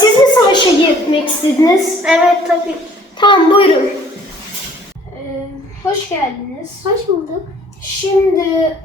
siz mi savaşa gitmek istediniz? Evet tabii. Tamam buyurun. Ee, hoş geldiniz. Hoş bulduk. Şimdi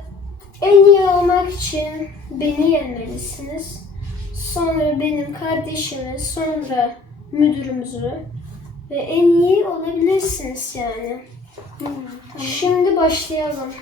en iyi olmak için beni yenmelisiniz. Sonra benim kardeşimi, sonra müdürümüzü ve en iyi olabilirsiniz yani. Şimdi başlayalım.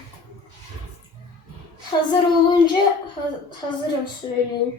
Hazır olunca ha- hazırım söyleyin.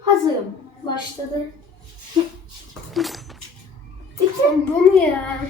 Hazırım. Başladı. Bitti. Bu mu ya?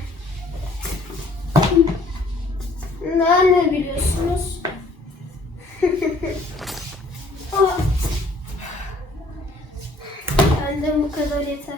Daha ne biliyorsunuz? Ah. Benden bu kadar yeter.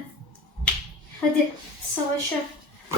Hadi savaşa.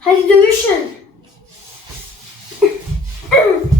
Hadi dövüşün.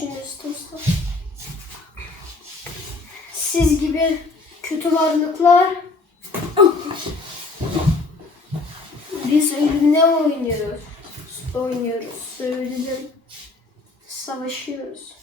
gücünüz dostlar? Siz gibi kötü varlıklar biz ölümle oynuyoruz. Oynuyoruz. Söyledim. Savaşıyoruz.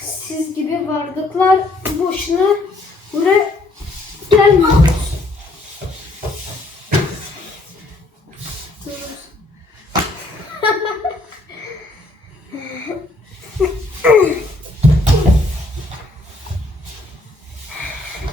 Siz gibi varlıklar boşuna buraya gelmiyoruz. Dur.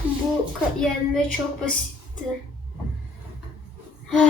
Bu ka- yenme çok basitti.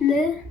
ne?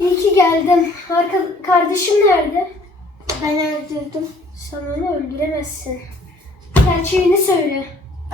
İyi ki geldin. Arka- kardeşim nerede? Ben öldürdüm. Sen onu öldüremezsin. Gerçeğini söyle.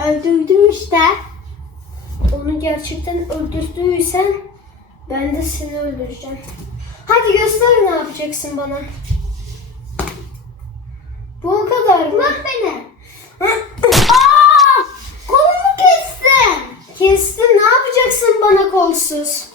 Öldürdüm işte. Onu gerçekten öldürdüysen ben de seni öldüreceğim. Hadi göster ne yapacaksın bana. Mı? Bırak beni. Aa! Kolumu kestin. Kestin ne yapacaksın bana kolsuz?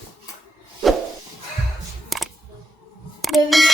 Dövüş.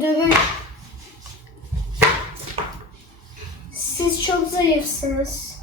Dövüş. Siz çok zayıfsınız.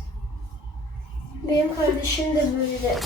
Benim kardeşim de böyle.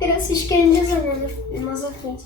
Biraz işkence zamanı. Yiyeceğim.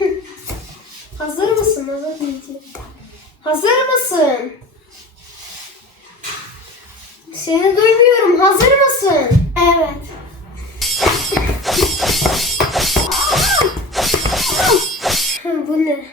Hazır mısın? Mazot yiyeceğim. Hazır mısın? Seni duymuyorum. Hazır mısın? Evet. Bu ne?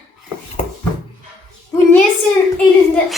Bu niye senin elinde?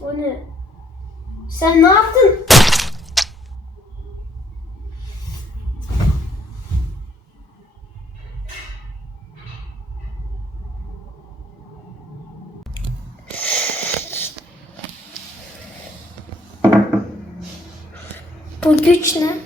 O ne? Sen ne yaptın? Bu güç ne?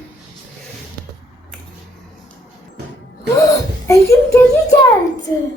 Elim geri geldi.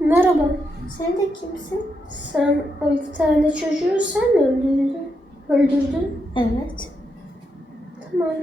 Merhaba. Sen de kimsin? Sen o iki tane çocuğu sen mi öldürdün? Öldürdün. Evet. Tamam.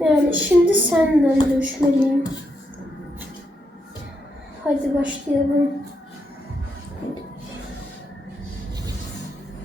Yani şimdi senden dövüşmeliyim. Hadi başlayalım.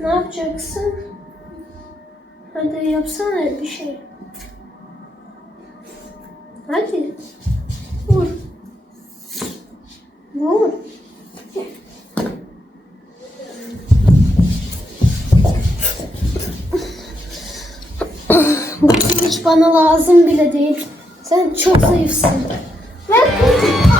Ne yapacaksın? Hadi yapsana bir şey. Hadi. Vur. Vur. Kılıç bana lazım bile değil. Sen çok zayıfsın. Kılıcı.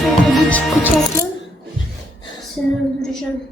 Şöyle seni öldüreceğim.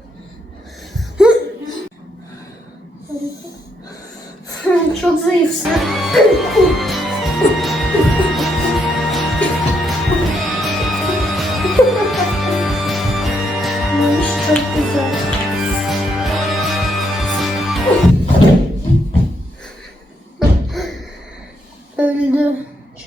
Çok zayıfsın.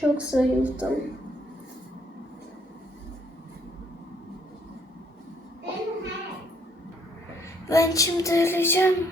Çok zayıftım. Ben şimdi öleceğim.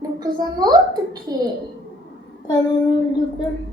Bu kıza ne oldu ki? Ben onu öldürdüm.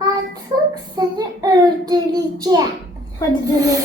Artık seni öldüreceğim. Hadi dene.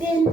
Ben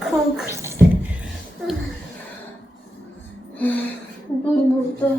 Kalk. Dur burada.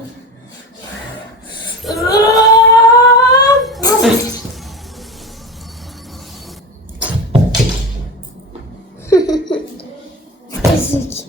Ezik.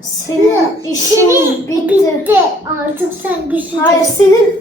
Senin işin bitti. bitti. Artık sen güçlü. Hayır senin...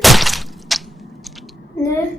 Ne?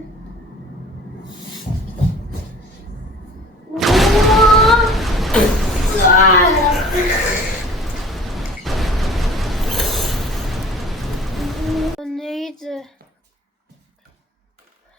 Neydi?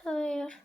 Hayır.